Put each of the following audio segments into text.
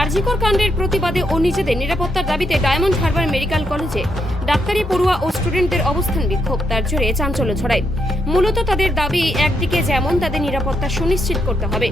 আরজিকর কাণ্ডের প্রতিবাদে ও নিজেদের নিরাপত্তার দাবিতে ডায়মন্ড হারবার মেডিকেল কলেজে ডাক্তারি পড়ুয়া ও স্টুডেন্টদের অবস্থান বিক্ষোভ, তার জোরে চাঞ্চল্য ছড়ায়। মূলত তাদের দাবি একদিকে যেমন তাদের নিরাপত্তা সুনিশ্চিত করতে হবে,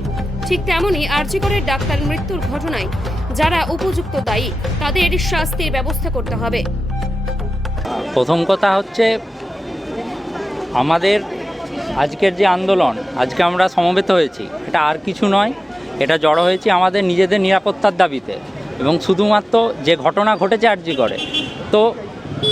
ঠিক তেমনই আরজিকরের ডাক্তার মৃত্যুর ঘটনায় যারা উপযুক্ত দায়ী, তাদের শাস্তির ব্যবস্থা করতে হবে। প্রথম কথা হচ্ছে, আমাদের আজকের যে আন্দোলন, আজকে আমরা সমবেত হয়েছি, এটা আর কিছু নয়। এটা জড়ো হয়েছে আমাদের নিজেদের নিরাপত্তার দাবিতে এবং শুধুমাত্র যে ঘটনা ঘটেছে আরজি করে। তো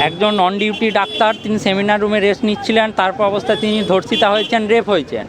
একজন নন ডিউটি ডাক্তার তিনি সেমিনার রুমে রেস্ট নিচ্ছিলেন, তারপর অবস্থায় তিনি ধর্ষিতা হয়েছেন রেপ হয়েছেন।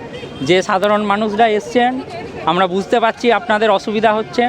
যে সাধারণ মানুষরা এসছেন, আমরা বুঝতে পারছি আপনাদের অসুবিধা হচ্ছে।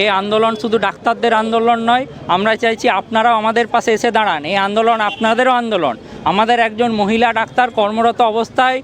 এই আন্দোলন শুধু ডাক্তারদের আন্দোলন নয়, আমরা চাইছি আপনারাও আমাদের পাশে এসে দাঁড়ান। এই আন্দোলন আপনাদেরও আন্দোলন। আমাদের একজন মহিলা ডাক্তার কর্মরত অবস্থায়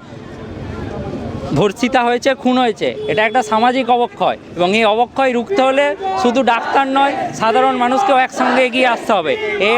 ধর্ষিতা হয়েছে খুন হয়েছে। এটা একটা সামাজিক অবক্ষয় এবং এই অবক্ষয় রুখতে হলে শুধু ডাক্তার নয় সাধারণ মানুষকেও একসঙ্গে এগিয়ে আসতে হবে। এ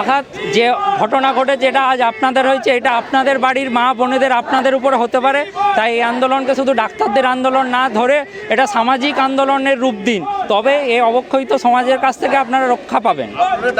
আঘাত যে ঘটনা ঘটে যেটা আজ আপনাদের হয়েছে এটা আপনাদের বাড়ির মা বোনেদের আপনাদের উপরে হতে পারে। তাই এই আন্দোলনকে শুধু ডাক্তারদের আন্দোলন না ধরে এটা সামাজিক আন্দোলনের রূপ দিন। তবে এই অবক্ষয়িত সমাজের কাছ থেকে আপনারা রক্ষা পাবেন।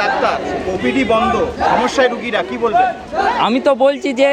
ডাক্তার বন্ধ সমস্যায় রুগীরা কি বলবেন? আমি তো বলছি যে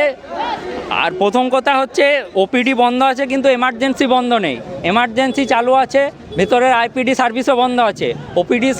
আর প্রথম কথা হচ্ছে ওপিডি বন্ধ আছে, কিন্তু এমার্জেন্সি বন্ধ নেই। এমার্জেন্সি চালু আছে, ভেতরের আইপিডি সার্ভিসও বন্ধ আছে। ওপিডি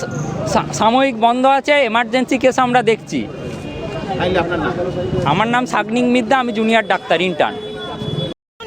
সাময়িক বন্ধ আছে এমার্জেন্সি কেস আমরা দেখছি। আমার নাম সাগনিং মিদ্দা, আমি জুনিয়র ডাক্তার ইন্টার্ন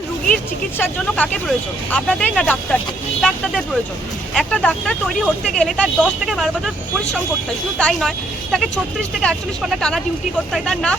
রুগীর চিকিৎসার জন্য কাকে প্রয়োজন? আপনাদের না ডাক্তার? ডাক্তারদের প্রয়োজন। একটা ডাক্তার তৈরি হতে গেলে তার দশ থেকে বারো বছর পরিশ্রম করতে হয়। শুধু তাই নয়, তাকে ছত্রিশ থেকে আটচল্লিশ ঘণ্টা টানা ডিউটি করতে হয়। তার না,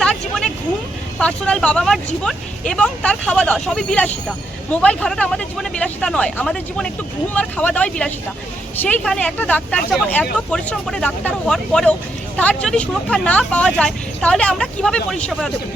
তার জীবনে ঘুম পার্সোনাল বাবা মার জীবন এবং তার খাওয়া দাওয়া সবই বিলাসিতা। মোবাইল ঘাটাটা আমাদের জীবনে বিলাসিতা নয়, আমাদের জীবনে একটু ঘুম আর খাওয়া দাওয়াই বিলাসিতা। সেইখানে একটা ডাক্তার যখন এত পরিশ্রম করে ডাক্তার হওয়ার পরেও তার যদি সুরক্ষা না পাওয়া যায়, তাহলে আমরা কীভাবে পরিষেবা দেবো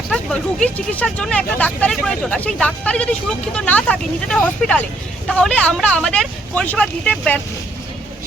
একটা রুগীর চিকিৎসার জন্য একটা ডাক্তারের প্রয়োজন, আর সেই ডাক্তারই যদি সুরক্ষিত না থাকে নিজেদের হসপিটালে তাহলে আমরা আমাদের পরিষেবা দিতে ব্যর্থ।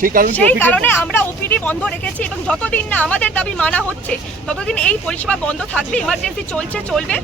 সেই কারণে সেই কারণে আমরা ওপিডি বন্ধ রেখেছি এবং যতদিন না আমাদের দাবি মানা হচ্ছে ততদিন এই পরিষেবা বন্ধ থাকবে ইমার্জেন্সি চলছে চলবে।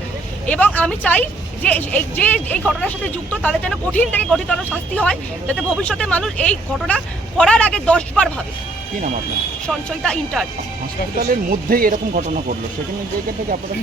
এবং আমি চাই যে এই- যে এই ঘটনার সাথে যুক্ত তাদের যেন কঠিন থেকে কঠিনতর শাস্তি হয় যাতে ভবিষ্যতে মানুষ এই ঘটনা করার আগে দশবার ভাবে। কি নাম আপনার? সঞ্চয়িতা ইন্টার। হাসপাতালের মধ্যেই এরকম ঘটনা ঘটলো সেখানে জায়গা থেকে আপনারা?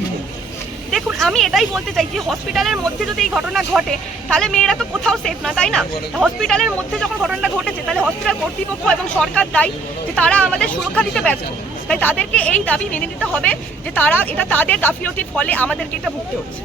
দেখুন, আমি এটাই বলতে চাই যে হসপিটালের মধ্যে যদি এই ঘটনা ঘটে, তাহলে মেয়েরা তো কোথাও সেফ না, তাই না? হসপিটালের মধ্যে যখন ঘটনাটা ঘটেছে, তাহলে হসপিটাল কর্তৃপক্ষ এবং সরকার দায়ী যে তারা আমাদের সুরক্ষা দিতে ব্যস্ত। তাই তাদেরকে এই দাবি মেনে নিতে হবে যে তারা, এটা তাদের গাফিলতির ফলে আমাদেরকে এটা ভুগতে হচ্ছে।